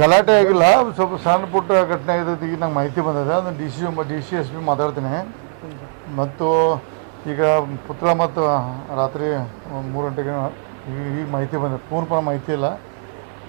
ಗಲಾಟೆ ಆಗಿಲ್ಲ ಸ್ವಲ್ಪ ಸಣ್ಣ ಪುಟ್ಟ ಘಟನೆ ಆಗೈತಿ ಈಗ ನಂಗೆ ಮಾಹಿತಿ ಬಂದಿದೆ ಅದನ್ನು D C D C S P ಮಾತಾಡ್ತೀನಿ. ಮತ್ತು ಈಗ ಪುತ್ರ ಮತ್ತು ರಾತ್ರಿ ಒಂದ್ ಮೂರು ಗಂಟೆಗೆ ಈಗ ಮಾಹಿತಿ ಬಂದಿದೆ ಪೂರ್ಣ ಮಾಹಿತಿ ಇಲ್ಲ.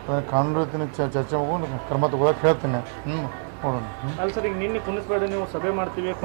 ಅದನ್ನು ಕಾನೂನು ಚರ್ಚೆ ಮಾಡ್ಕೊಂಡು ಕ್ರಮ ತಗೊಳಕ್ಕೆ ಹೇಳ್ತೀನಿ. ಹ್ಞೂ ನೋಡೋಣ.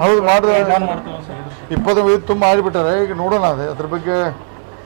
ಹೌದು ಮಾಡಿದ್ರೆ ಇಪ್ಪತ್ತು ಇದು ತುಂಬ ಮಾಡಿಬಿಟ್ಟಾರೆ ಈಗ ನೋಡೋಣ ಅದೇ. ಅದ್ರ ಬಗ್ಗೆ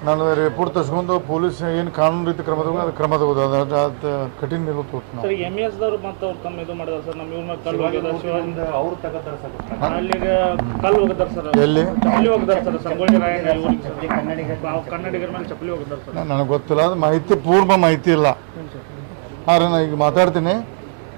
ನಾನು ರಿಪೋರ್ಟ್ ತರಿಸ್ಕೊಂಡು ಪೊಲೀಸ್ ಏನು ಕಾನೂನು ರೀತಿ ಕ್ರಮ ತಗೊಂಡು ಅದು ಕ್ರಮ ತಗೋದು. ಅದು ಅದು ಅದು ಕಠಿಣ ನಿಲುವು ನಾವು. ಸರ್ ಎಂ ಎಸ್ ದವ್ರು ಮತ್ತೆ ಅವ್ರು ತಮ್ಮ ಇದು ಮಾಡಿದಾರೆ ಸರ್ ನಮ್ಮ ಇವ್ರ ಮೇಲೆ ಕಲ್ಲು ಹೋಗ್ಯದ ಶಿವಾಜಿ ಅವ್ರು ತಗೋತಾರೆ ಸರ್ ಅಲ್ಲಿಗೆ ಕಲ್ಲು ಹೋಗಿದಾರೆ ಸರ್. ಎಲ್ಲಿ? ಚಪ್ಪಲಿ ಹೋಗಿದಾರೆ ಸರ್ ಸಂಗೊಳ್ಳಿ ರಾಯಣ್ಣ ಇವ್ರಿಗೆ ಸರ್. ನಾವು ಕನ್ನಡಿಗರ ಮೇಲೆ ಚಪ್ಪಲಿ ಹೋಗಿದ್ದಾರೆ ಸರ್. ನ- ನನಗೆ ಗೊತ್ತಿಲ್ಲ ಅದು ಮಾಹಿತಿ ಪೂರ್ವ ಮಾಹಿತಿ ಇಲ್ಲ. ಆದರೆ ನಾನು ಈಗ ಮಾತಾಡ್ತೀನಿ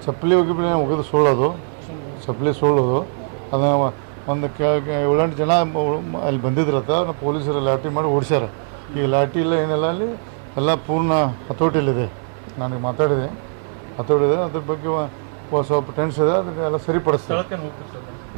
ಚಪ್ಪಲಿ ಹೋಗಿ ಹೋಗೋದು ಸುಳ್ಳೋದು. ಚಪ್ಪಲಿ ಸುಳ್ಳೋದು. ಅದನ್ನು ಒಂದು ಕೆ ಏಳೆಂಟು ಜನ ಮ- ಅಲ್ಲಿ ಬಂದಿದ್ರತ್ತ ಪೊಲೀಸರು ಲಾಟಿ ಮಾಡಿ ಓಡಿಸ್ಯಾರ. ಈ ಲಾಟಿ ಇಲ್ಲ ಏನಿಲ್ಲ ಅಲ್ಲಿ ಎಲ್ಲ ಪೂರ್ಣ ಹತೋಟಿಯಲ್ಲಿದೆ ನನಗೆ ಮಾತಾಡಿದೆ. ಹತೋಟಿದೆ. ಅದ್ರ ಬಗ್ಗೆ ಸ್ವಲ್ಪ ಟೆನ್ಸ್ ಇದೆ. ಅದನ್ನೆಲ್ಲ ಸರಿಪಡಿಸ್ತಾರೆ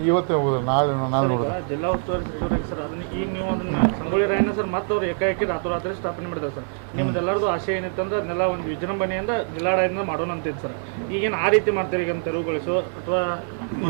ಇವತ್ತೇ ಹೋಗೋದು. ನಾಳೆ ನಾಳೆ ನೋಡಿದೆ. ಜಿಲ್ಲಾ ಉಸ್ತುವಾರಿ ಸಚಿವರಾಗಿ ಸರ್ ಅದನ್ನ ಈಗ ನೀವು ಅದನ್ನ ಸಂಗೊಳ್ಳಿ ರಾಯಣ್ಣ ಸರ್ ಮತ್ತೆ ಅವ್ರು ಏಕಾಏಕಿ ರಾತ್ರೋರಾತ್ರಿ ಸ್ಥಾಪನೆ ಮಾಡಿದ್ರು ಸರ್. ನಿಮ್ದೆಲ್ಲರದು ಆಶಯ ಆಶೆ ಏನಿತ್ತಂದ್ರೆ ಅದನ್ನೆಲ್ಲ ಒಂದು ವಿಜೃಂಭಣೆಯಿಂದ ಜಿಲ್ಲಾಡಳಿತ ಮಾಡೋಣ ಅಂತಿತ್ತು ಸರ್. ಈಗೇನು ಆ ರೀತಿ ಮಾಡ್ತೀರಿ ಈಗ ತೆರವುಗೊಳಿಸು? ಅಥವಾ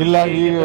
ಇಲ್ಲ ಈಗ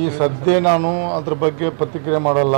ಈ ಸದ್ಯ ನಾನು ಅದ್ರ ಬಗ್ಗೆ ಪ್ರತಿಕ್ರಿಯೆ ಮಾಡಲ್ಲ.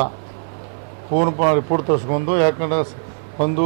ಪೂರ್ಣ ರಿಪೋರ್ಟ್ ತರಿಸ್ಕೊಂಡು ಯಾಕಂದ್ರೆ ಒಂದು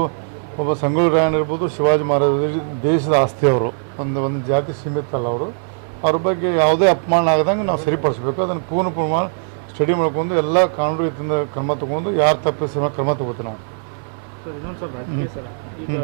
ಒಬ್ಬ ಸಂಗೊಳ್ಳಿ ರಾಯಣ್ಣ ಇರ್ಬೋದು ಶಿವಾಜಿ ಮಹಾರಾಜ ದೇಶದ ಆಸ್ತಿ ಅವರು. ಒಂದು ಒಂದು ಜಾತಿ ಸೀಮಿತ ಅಲ್ಲ ಅವರು. ಅವ್ರ ಬಗ್ಗೆ ಯಾವುದೇ ಅಪಮಾನ ಆಗದಂಗೆ ನಾವು ಸರಿಪಡಿಸ್ಬೇಕು. ಅದನ್ನು ಪೂರ್ಣ ಪ್ರಮಾಣ ಸ್ಟಡಿ ಮಾಡ್ಕೊಂಡು ಎಲ್ಲ ಕಾನೂನು ರೀತಿಯಿಂದ ಕ್ರಮ ತಗೊಂಡು ಯಾರು ತಪ್ಪಿಸಿದ ಕ್ರಮ ತಗೋತೀವಿ ನಾವು. ಸರ್ ಇನ್ನೊಂದು ಸರ್ ರಾಜಕೀಯ ಸರ್. ಈಗ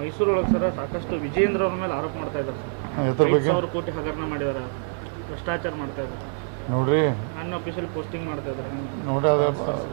ಮೈಸೂರೊಳಗೆ ಸರ್ ಸಾಕಷ್ಟು ವಿಜಯೇಂದ್ರ ಅವ್ರ ಮೇಲೆ ಆರೋಪ ಮಾಡ್ತಾ ಇದ್ದಾರೆ ಸರ್. ಇದ್ರ ಬಗ್ಗೆ? ಸಾವಿರ ಕೋಟಿ ಹಗರಣ ಮಾಡಿದ್ದಾರೆ ಭ್ರಷ್ಟಾಚಾರ ಮಾಡ್ತಾ ಇದ್ದಾರೆ. ನೋಡ್ರಿ. ಅನ್ಅಫಿಷಿಯಲ್ ಪೋಸ್ಟಿಂಗ್ ಮಾಡ್ತಾ ಇದ್ದಾರೆ ನೋಡಿ ಅದು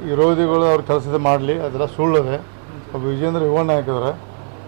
ವಿರೋಧಿಗಳು ಅವ್ರ ಕೆಲಸದ ಮಾಡಲಿ ಅದೆಲ್ಲ ಸುಳ್ಳದೆ. ಒಬ್ಬ ವಿಜೇಂದ್ರ ಯುವ ನಾಯಕರ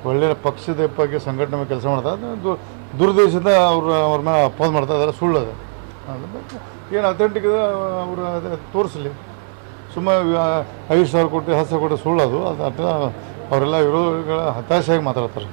ಒಳ್ಳೆಯ ಪಕ್ಷದ ಬಗ್ಗೆ ಸಂಘಟನೆ ಕೆಲಸ ಮಾಡ್ತಾರೆ ಅದು ದುರ್ದೇಶದ ಅವ್ರ ಅವ್ರ ಮೇಲೆ ಅಪೋಸ್ ಮಾಡ್ತಾರೆ ಅದೆಲ್ಲ ಸುಳ್ಳದೆ. ಅದೇ ಏನು ಅಥೆಂಟಿಕ್ ಇದೆ ಅವರು ಅದು ತೋರಿಸಲಿ. ಸುಮ್ಮನೆ ಐದು ಸಾವಿರ ಕೋಟಿ ಹತ್ತು ಸಾವಿರ ಕೋಟಿ ಸುಳ್ಳು ಅದು ಅಟ್ಟ ಅವರೆಲ್ಲ ವಿರೋಧಿಗಳ ಹತಾಶೆಯಾಗಿ ಮಾತಾಡ್ತಾರೆ.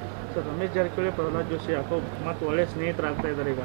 ರಮೇಶ್ ಜಾರಕಿಹೊಳಿ ಪ್ರಹ್ಲಾದ್ ಜೋಶಿ ಯಾಕೋ ಮತ್ತೆ ಒಳ್ಳೆ ಸ್ನೇಹಿತರಾಗ್ತಾ ಇದ್ದಾರೆ ಈಗ.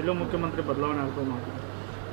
ಎಲ್ಲೋ ಮುಖ್ಯಮಂತ್ರಿ ಬದಲಾವಣೆ ಆಗ್ತಾ ಮಾಡಿ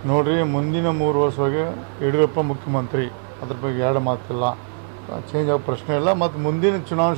ನೋಡ್ರಿ, ಮುಂದಿನ ಮೂರು ವರ್ಷವಾಗಿ ಯಡಿಯೂರಪ್ಪ ಮುಖ್ಯಮಂತ್ರಿ. ಅದ್ರ ಬಗ್ಗೆ ಎರಡು ಮಾತಿಲ್ಲ. ಚೇಂಜ್ ಆಗೋ ಪ್ರಶ್ನೆ ಇಲ್ಲ. ಮತ್ತು ಮುಂದಿನ ಚುನಾವಣೆ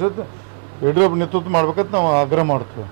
ಯಡಿಯೂರಪ್ಪ ನೇತೃತ್ವ ಮಾಡ್ಬೇಕಂತ ನಾವು ಆಗ್ರಹ ಮಾಡ್ತೀವಿ.